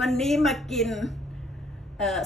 วันนี้มากิน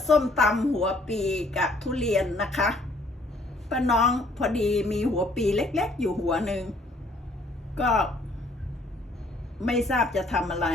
ส้มตำหัวปีกับทุเรียนนะคะป้าน้องพอดีมีหัวปีเล็ก ๆ อยู่หัวหนึ่งก็ไม่ทราบจะทำอะไร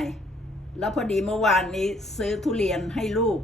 แล้วพอดีเมื่อวานนี้ซื้อทุเรียนให้ลูก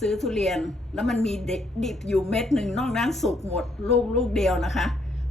ซื้อทุเรียนแล้วมันมีเด็กดิบอยู่เม็ดหนึ่งนอกนั้นสุกหมดลูกลูกเดียวนะคะ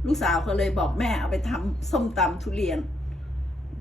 ลูกสาวก็เลยบอกแม่เอาไปทำส้มตำทุเรียน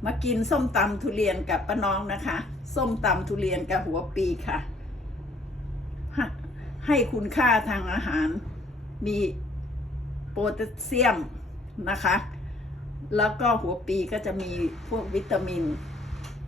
มากินส้มตำทุเรียนกับป้าน้องนะคะ ส้มตำทุเรียนกับหัวปีค่ะ ให้คุณค่าทางอาหาร มีโพแทสเซียมนะคะ แล้วก็หัวปีก็จะมีพวกวิตามิน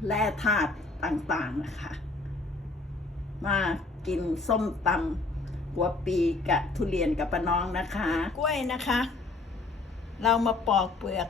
แร่ธาตุต่างๆนะคะ มากินส้มตำหัวปีกับทุเรียนกับป้าน้องนะคะ กล้วยนะคะ เรามาปอกเปลือก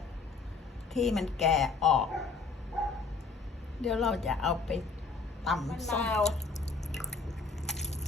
ที่มันแก่ออก เดี๋ยวเราจะเอาไปตำส้ม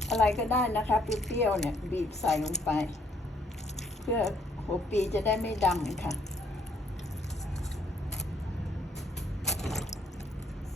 อะไรก็ได้นะคะเปรี้ยวๆเนี่ย บีบใส่ลงไป เพื่อหัวปีจะได้ไม่ดำค่ะ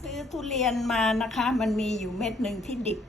ซื้อทุเรียนมานะคะ มันมีอยู่เม็ดหนึ่งที่ดิบ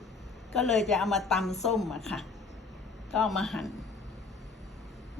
ก็เลยจะเอามาตำส้มอะค่ะ ก็เอามาหั่น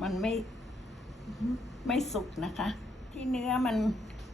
มันไม่ไม่สุกนะคะ ที่เนื้อมัน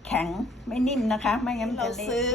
แข็งไม่นิ่มนะคะ ไม่งั้นเราซื้อ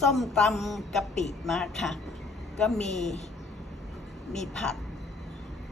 ส้มตำกะปิมาค่ะ ก็มีมีผัด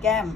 แก้ม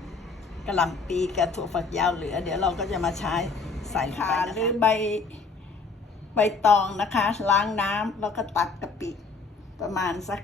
กระหล่ำปีกับถั่วฝักยาวเหลือ เดี๋ยวเราก็จะมาใช้ใส่ขาหรือใบใบตองนะคะ ล้างน้ำแล้วก็ตักกะปิประมาณสัก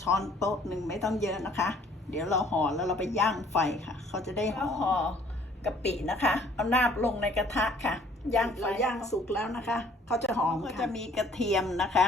ช้อนโต๊ะหนึ่งไม่ต้องเยอะนะคะ เดี๋ยวเราห่อแล้วเราไปย่างไฟค่ะ เขาจะได้ห่อกะปินะคะ เอานาบลงในกระทะค่ะ ย่างเราย่างสุกแล้วนะคะ เขาจะหอมก็จะมีกระเทียมนะคะ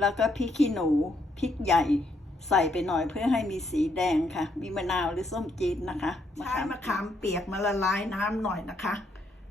แล้วก็พริกขี้หนูพริกใหญ่ใส่ไปหน่อยเพื่อให้มีสีแดงค่ะ มีมะนาวหรือส้มจี๊ดนะคะใช้มะขามเปียกมาละลายน้ำหน่อยนะคะ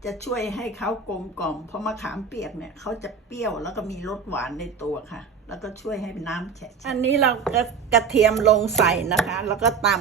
จะช่วยให้เขากลมกล่อมเพราะมะขามเปียกเนี่ยเขาจะเปรี้ยวแล้วก็มีรสหวานในตัวค่ะ แล้วก็ช่วยให้น้ำแฉะอันนี้เราก็กระเทียมลงใส่นะคะ แล้วก็ตำ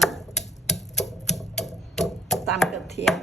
ตำกระเทียม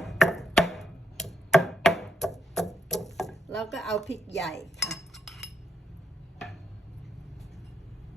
แล้ว ก็เอาพริกใหญ่ค่ะ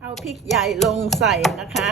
เอาพริกใหญ่ลงใส่นะคะ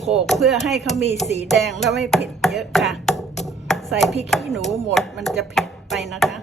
โขกเพื่อให้เขามีสีแดงแล้วไม่เผ็ดเยอะค่ะ ใส่พริกขี้หนูหมดมันจะเผ็ดไปนะคะ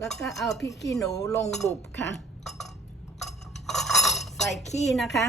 แล้วก็เอาพริก ขี้หนูลงบุบค่ะ ใส่ขี้นะคะ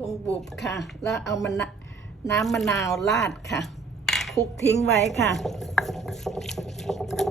ลงบุบค่ะ แล้วเอามันน้ำมะนาวราดค่ะคลุกทิ้งไว้ค่ะ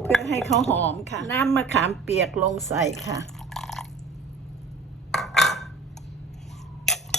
เพื่อให้เขาหอมค่ะ น้ำมะขามเปียกลงใส่ค่ะ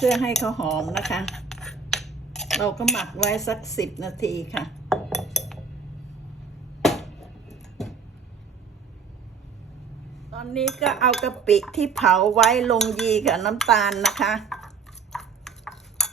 เพื่อให้เขาหอมนะคะ เราก็หมักไว้สักสิบนาทีค่ะ ตอนนี้ก็เอากะปิที่เผาไว้ลงยีกับน้ำตาลนะคะ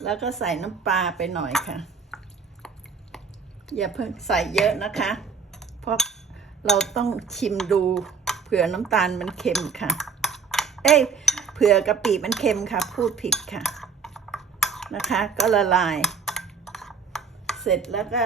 แล้วก็ใส่น้ำปลาไปหน่อยค่ะ อย่าเพิ่งใส่เยอะนะคะ เพราะเราต้องชิมดูเผื่อน้ำตาลมันเค็มค่ะ เอ้ย เผื่อกะปิมันเค็มค่ะ พูดผิดค่ะ นะคะ ก็ละลาย เสร็จแล้วก็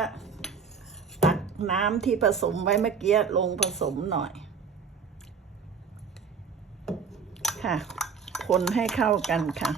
ตักน้ำที่ผสมไว้เมื่อกี้ลงผสมหน่อย ค่ะ คนให้เข้ากันค่ะ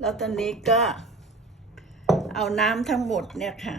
แล้วตอนนี้ก็เอาน้ำทั้งหมดเนี่ยค่ะ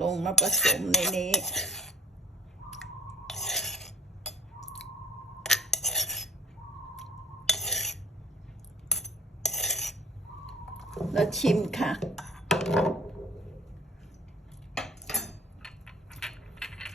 ลงมาผสมในนี้แล้วชิมค่ะ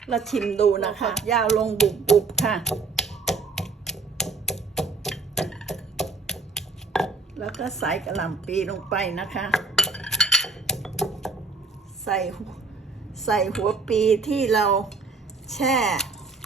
แล้วชิมดูนะคะยาวลงบุบบุบค่ะ แล้วก็ใส่กระหล่ำปีลงไปนะคะ ใส่ ใส่หัวปีที่เราแช่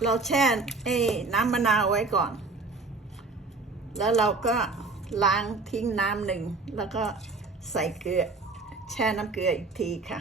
เราแช่ไอ้น้ำมะนาวไว้ก่อน แล้วเราก็ล้างทิ้งน้ำหนึ่ง แล้วก็ใส่เกลือ แช่น้ำเกลืออีกทีค่ะ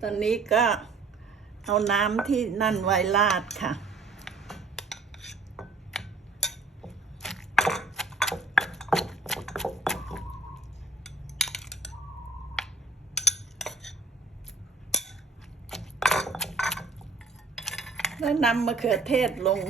ตอนนี้ก็เอาน้ำที่นั่นไว้ราดค่ะ นำมะเขือเทศลง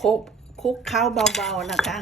คลุกคลุกเค้าเบาๆนะคะ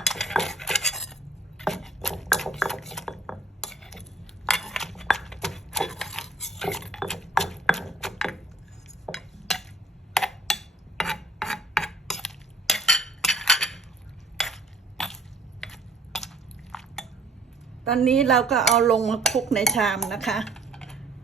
ตอนนี้เราก็เอาลงมาคลุกในชามนะคะ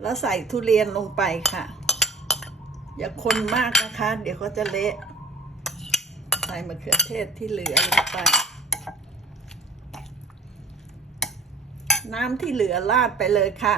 แล้วใส่ทุเรียนลงไปค่ะ อย่าคนมากนะคะ เดี๋ยวเขาจะเละ ใส่มะเขือเทศที่เหลือลงไป น้ำที่เหลือราดไปเลยค่ะ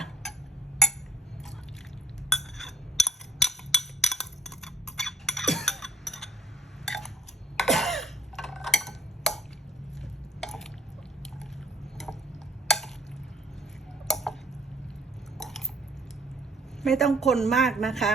ไม่ต้องคนมากนะคะ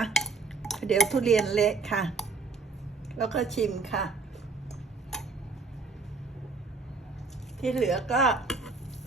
เดี๋ยวทุเรียนเละค่ะ แล้วก็ชิมค่ะ ที่เหลือก็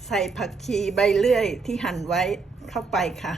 ใส่ผักชีใบเลื่อยที่หั่นไว้เข้าไปค่ะ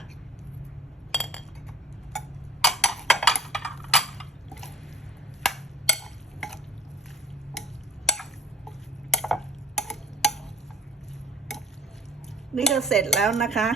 นี่ก็เสร็จแล้วนะคะ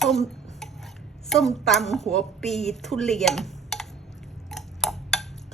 ส้ม ส้มตำหัวปีทุเรียน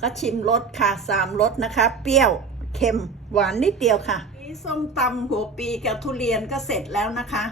ก็ชิมรสค่ะสามรสนะคะ เปรี้ยวเค็มหวานนิดเดียวค่ะนี่ส้มตำหัวปีกับทุเรียนก็เสร็จแล้วนะคะ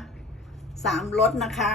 สามรสนะคะ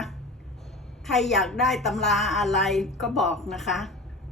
ใครอยากได้ตำราอะไรก็บอกนะคะ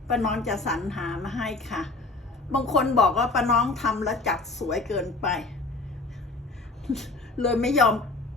ป้าน้องจะสรรหามาให้ค่ะ บางคนบอกว่าป้าน้องทำแล้วจัดสวยเกินไป เลยไม่ยอม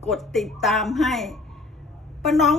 กดติดตามให้ป้าน้อง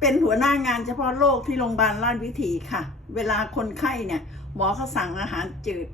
เป็นหัวหน้างานเฉพาะโรคที่โรงพยาบาลราชวิถีค่ะ เวลาคนไข้เนี่ย หมอเขาสั่งอาหารจืด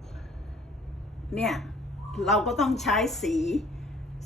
เนี่ย เราก็ต้องใช้สี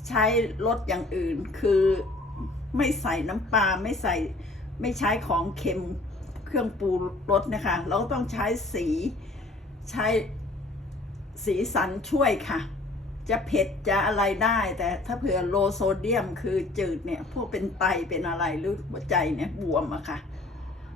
ใช้รสอย่างอื่น คือไม่ใส่น้ำปลาไม่ใส่ไม่ใช้ของเค็มเครื่องปรุงรสนะคะ เราก็ต้องใช้สีใช้สีสันช่วยค่ะ จะเผ็ดจะอะไรได้ แต่ถ้าเผื่อโลโซเดียมคือจืดเนี่ย พวกเป็นไตเป็นอะไรหรือหัวใจเนี่ยบวมอะค่ะ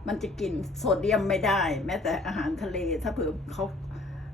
มันจะกินโซเดียมไม่ได้ แม้แต่อาหารทะเล ถ้าเผื่อเขา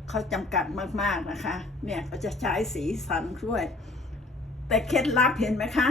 เขาจำกัดมากๆนะคะ เนี่ยก็จะใช้สีสันช่วย แต่เคล็ดลับเห็นไหมคะ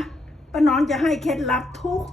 ป้าน้องจะให้เคล็ดลับทุก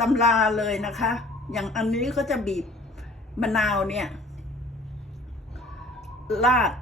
ตำราเลยนะคะ อย่างอันนี้ก็จะบีบมะนาวเนี่ยราด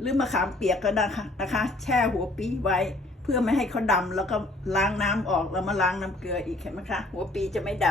หรือมะขามเปียกก็ได้ค่ะนะคะ แช่หัวปีไว้ เพื่อไม่ให้เขาดำแล้วก็ล้างน้ำออกแล้วมาล้างน้ำเกลืออีกเห็นไหมคะ หัวปีจะไม่ด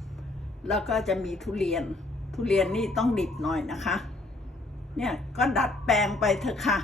ำแล้วก็จะมีทุเรียน ทุเรียนนี่ต้องดิบหน่อยนะคะ เนี่ยก็ดัดแปลงไปเถอะค่ะ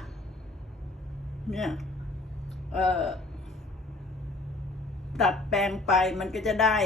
เนี่ยเอ่อดัดแปลงไปมันก็จะได้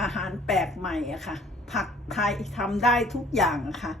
อาหารแปลกใหม่อะค่ะ ผักไทยทำได้ทุกอย่างอะค่ะ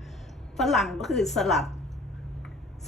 ฝรั่งก็คือสลัด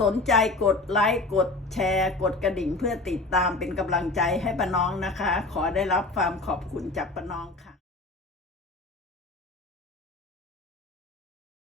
สนใจกดไลค์กดแชร์ กดกระดิ่งเพื่อติดตามเป็นกำลังใจให้ป้าน้องนะคะ ขอได้รับความขอบคุณจากป้าน้องค่ะ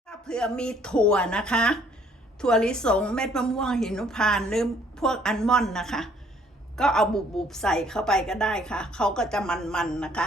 ถ้าเผื่อมีถั่วนะคะ ถั่วลิสงเม็ดมะม่วงหินุพานหรือพวกอัลมอนด์นะคะ ก็เอาบุบๆใส่เข้าไปก็ได้ค่ะ เขาก็จะมันๆนะคะ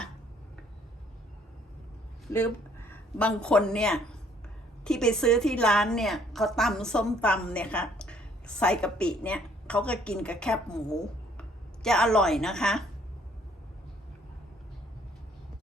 หรือบางคนเนี่ย ที่ไปซื้อที่ร้านเนี่ยเขาตำส้มตำเนี่ยค่ะใส่กะปิเนี่ยเขาก็กินกับแคบหมู จะอร่อยนะคะ